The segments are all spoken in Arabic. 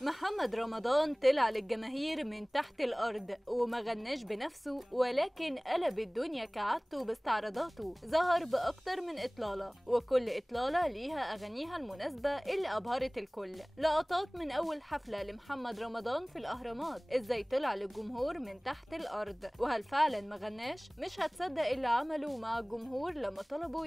محمد رمضان طلع للجماهير من تحت الأرض وما غناش بنفسه ولكن قلب الدنيا كعادته باستعراضاته. ظهر بأكتر من إطلالة وكل إطلالة ليها أغانيها المناسبة اللي أبهرت الكل. لقطات من أول حفلة لمحمد رمضان في الأهرامات إزاي طلع للجمهور من تحت الأرض؟ وهل فعلا ما غناش؟ مش هتصدق اللي عمله مع الجمهور لما طلبوا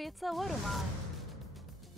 يتصوروا معاه.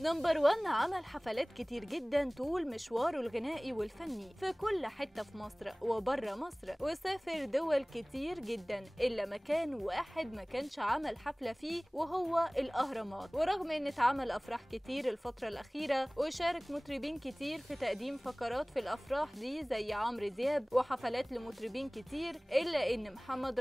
نمبر 1 عمل حفلات كتير جدا طول مشواره الغنائي والفني في كل حتة في مصر وبره مصر وسافر دول كتير جدا إلا مكان واحد ما كانش عمل حفلة فيه وهو الأهرامات. ورغم إن اتعمل أفراح كتير الفترة الأخيرة وشارك مطربين كتير في تقديم فقرات في الأفراح دي زي عمرو دياب وحفلات لمطربين كتير إلا إن محمد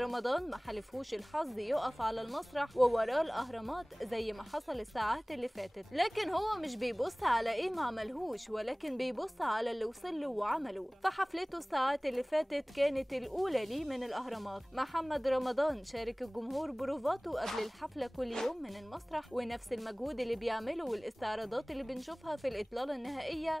رمضان ما حلفهوش الحظ يقف على المسرح ووراه الأهرامات زي ما حصل الساعات اللي فاتت. لكن هو مش بيبص على إيه ما عملهوش ولكن بيبص على اللي وصل له وعمله. فحفلته الساعات اللي فاتت كانت الأولى ليه من الأهرامات. محمد رمضان شارك الجمهور بروفاته قبل الحفلة كل يوم من المسرح ونفس المجهود اللي بيعمله والاستعراضات اللي بنشوفها في الإطلالة النهائية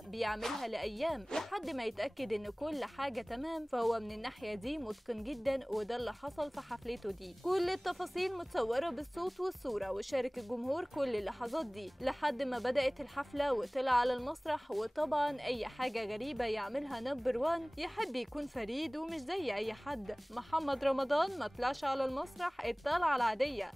بيعملها لأيام لحد ما يتأكد إن كل حاجة تمام. فهو من الناحية دي متقن جدا وده اللي حصل في حفلته دي. كل التفاصيل متصورة بالصوت والصورة وشارك الجمهور كل اللحظات دي. لحد ما بدأت الحفلة وطلع على المسرح وطبعا أي حاجة غريبة يعملها نمبر وان يحب يكون فريد ومش زي أي حد. محمد رمضان ما طلعش على المسرح الطلعة العادية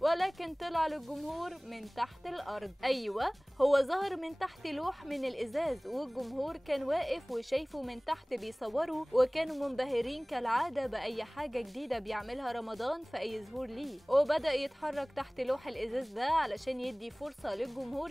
ولكن طلع للجمهور من تحت الأرض. أيوة هو ظهر من تحت لوح من الإزاز والجمهور كان واقف وشايفه من تحت بيصوروا وكانوا منبهرين كالعادة بأي حاجة جديدة بيعملها رمضان في أي ظهور ليه. وبدأ يتحرك تحت لوح الإزاز ده علشان يدي فرصة للجمهور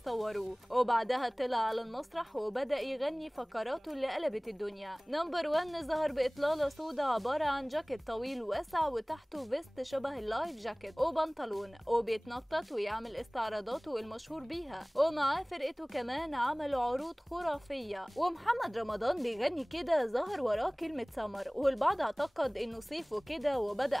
يصوروه وبعدها طلع على المسرح وبدأ يغني فقراته اللي قلبت الدنيا. number 1 ظهر بإطلالة سودا عبارة عن جاكيت طويل واسع وتحته vest شبه ال life jacket وبنطلون وبيتنطط ويعمل استعراضاته المشهور بيها. ومعاه فرقته كمان عملوا عروض خرافية. ومحمد رمضان بيغني كده ظهر وراه كلمة سمر والبعض اعتقد إنه صيف وكده وبدأ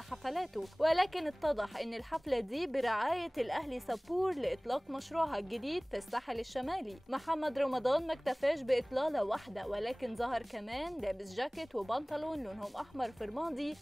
حفلاته. ولكن اتضح إن الحفلة دي برعاية الأهلي صبور لإطلاق مشروعها الجديد في الساحل الشمالي محمد رمضان ما اكتفاش بإطلالة واحدة ولكن ظهر كمان لابس جاكيت وبنطلون لونهم أحمر في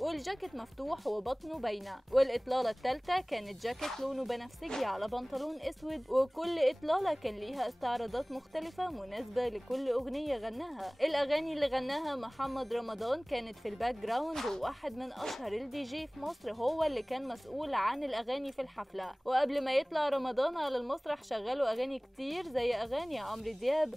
والجاكيت مفتوح وبطنه باينة. والإطلالة الثالثة كانت جاكيت لونه بنفسجي على بنطلون أسود وكل إطلالة كان ليها استعراضات مختلفة مناسبة لكل أغنية غناها. الأغاني اللي غناها محمد رمضان كانت في ال background وواحد من أشهر الدي جي في مصر هو اللي كان مسؤول عن الأغاني في الحفلة. وقبل ما يطلع رمضان على المسرح شغلوا أغاني كتير زي أغاني عمرو دياب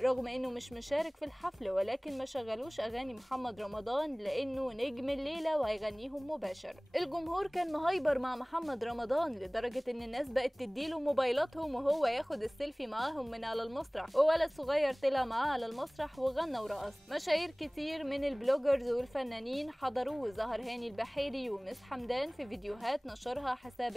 رغم إنه مش مشارك في الحفل ولكن ما شغلوش أغاني محمد رمضان لأنه نجم الليلة وهيغنيهم مباشر. الجمهور كان مهايبر مع محمد رمضان لدرجة إن الناس بقت تديله موبايلاتهم وهو ياخد السيلفي معاهم من على المسرح. وولد صغير طلع معاه على المسرح وغنى ورقص. مشاهير كتير من ال bloggers والفنانين حضروه ظهر هاني البحيري وميس حمدان في فيديوهات نشرها حساب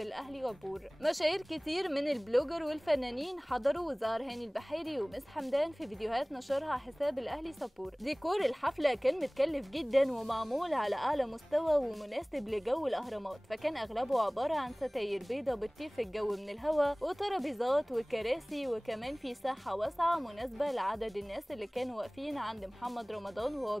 الأهلي صبور مشاهير كتير من ال blogger والفنانين حضروا هاني البحيري وميس حمدان في فيديوهات نشرها حساب الأهلي صبور ديكور الحفلة كان متكلف جدا ومعمول على أعلى مستوى ومناسب لجو الأهرامات فكان أغلبه عبارة عن ستاير بيضة بتطير في الجو من الهواء وترابيزات وكراسي وكمان في ساحة واسعة مناسبة لعدد الناس اللي كانوا واقفين عند محمد رمضان وهو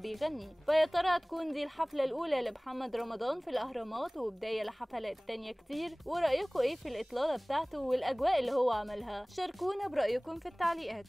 بيغني. فيا ترى هتكون دي الحفلة الأولى لمحمد رمضان في الأهرامات وبداية لحفلات تانية كتير؟ ورايكم إيه في الإطلالة بتاعته والأجواء اللي هو عملها؟ شاركونا برايكم في التعليقات.